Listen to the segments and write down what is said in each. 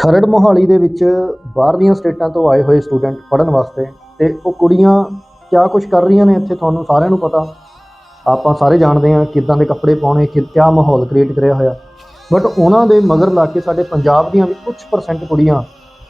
ਖਰੜ ਮੋਹਾਲੀ ਦੇ ਵਿੱਚ ਬਾਹਰਲੀਆਂ ਸਟੇਟਾਂ ਤੋਂ ਆਏ ਹੋਏ ਸਟੂਡੈਂਟ ਪੜ੍ਹਨ ਵਾਸਤੇ ਤੇ ਉਹ ਕੁੜੀਆਂ ਕਿਆ ਕੁਝ ਕਰ ਰਹੀਆਂ ਨੇ ਇੱਥੇ ਤੁਹਾਨੂੰ ਸਾਰਿਆਂ ਨੂੰ ਪਤਾ। ਆਪਾਂ ਸਾਰੇ ਜਾਣਦੇ ਹਾਂ ਕਿੱਦਾਂ ਦੇ ਕੱਪੜੇ ਪਾਉਣੇ, ਕਿ ਕਿਆ ਮਾਹੌਲ ਕ੍ਰੀਏਟ ਕਰਿਆ ਹੋਇਆ। ਬਟ ਉਹਨਾਂ ਦੇ ਮਗਰ ਲਾ ਕੇ ਸਾਡੇ ਪੰਜਾਬ ਦੀਆਂ ਵੀ ਕੁਝ ਪਰਸੈਂਟ ਕੁੜੀਆਂ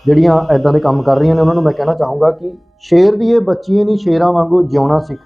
ਜਿਹੜੀਆਂ ਐਦਾਂ ਦੇ ਕੰਮ ਕਰ ਰਹੀਆਂ ਨੇ, ਉਹਨਾਂ ਨੂੰ ਮੈਂ ਕਹਿਣਾ ਚਾਹੂੰਗਾ ਕਿ ਸ਼ੇਰ ਦੀ ਇਹ ਬੱਚੀਏ ਨਹੀਂ ਸ਼ੇਰਾਂ ਵਾਂਗੂ ਜਿਉਣਾ ਸਿੱਖ।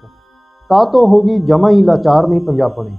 ਤਾਂ ਤੋਂ ਗਈ ਜਮਾ ਹੀ ਲਾਚਾਰ ਨਹੀਂ ਪੰਜਾਬਣੀ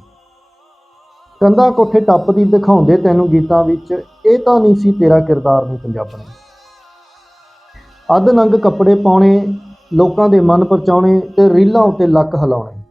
ਕੰਧਾਂ ਕੋਠੇ ਟੱਪਦੀ ਦਿਖਾਉਂਦੇ ਤੈਨੂੰ ਗੀਤਾਂ ਵਿੱਚ ਇਹ ਤਾਂ ਨਹੀਂ ਸੀ ਤੇਰਾ ਕਿਰਦਾਰ ਨਹੀਂ ਪੰਜਾਬਣੇ ਅੱਧ ਨੰਗ ਕੱਪੜੇ ਪਾਉਣੇ, ਲੋਕਾਂ ਦੇ ਮਨ ਪਰਚਾਉਣੇ ਤੇ ਰੀਲਾਂ ਉੱਤੇ ਲੱਕ ਹਿਲਾਉਣੇ।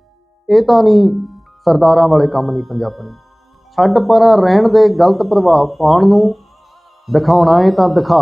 ਇਹ ਤਾਂ ਨਹੀਂ ਸਰਦਾਰਾਂ ਵਾਲੇ ਕੰਮ ਨਹੀਂ ਪੰਜਾਬਣੇ ਛੱਡ ਪਰਾਂ ਰਹਿਣ ਦੇ ਗਲਤ ਪ੍ਰਭਾਵ ਪਾਉਣ ਨੂੰ ਦਿਖਾਉਣਾ ਏ ਤਾਂ ਦਿਖਾ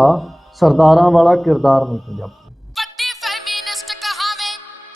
ਸਰਦਾਰਾਂ ਵਾਲਾ ਕਿਰਦਾਰ ਨਹੀਂ ਪੰਜਾਬਣੀ।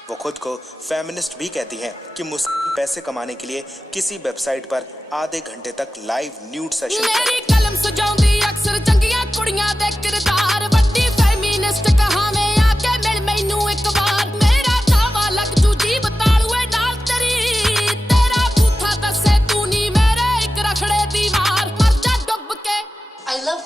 वो खुद को फेमिनिस्ट भी कहती हैं कि मुस्लिम पैसे कमाने के लिए किसी वेबसाइट पर आधे घंटे तक लाइव न्यूड सेशन ਮੇਰੀ ਕਲਮ ਸਜਾਉਂਦੀ ਅਕਸਰ ਚੰਗੀਆਂ ਕੁੜੀਆਂ ਦੇ ਕਿਰਦਾਰ ਵੱਡੀ ਫੈਮਿਨਿਸਟ ਕਹਾਵੇ ਆ ਕੇ ਮਿਲ ਮੈਨੂੰ ਇੱਕ ਵਾਰ ਮੇਰਾ ਦਾਵਾ ਲੱਗ ਜੂ ਜੀਬ ਤਾਲੂਏ ਨਾਲ ਤੇਰੀ ਤੇਰਾ ਬੂਥਾ ਦੱਸੇ ਤੂੰ ਨਹੀਂ ਮੇਰੇ ਇੱਕ ਰਖੜੇ ਦੀ ਮਾਰ ਮਰ ਜਾ ਡੁੱਬ ਕੇ I love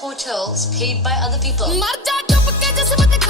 hotels paid by other people. ਮਰ ਜਾ ਡੁੱਬ ਕੇ ਜਿਸਮਤ ਖਾ ਕੇ ਪੈਸੇ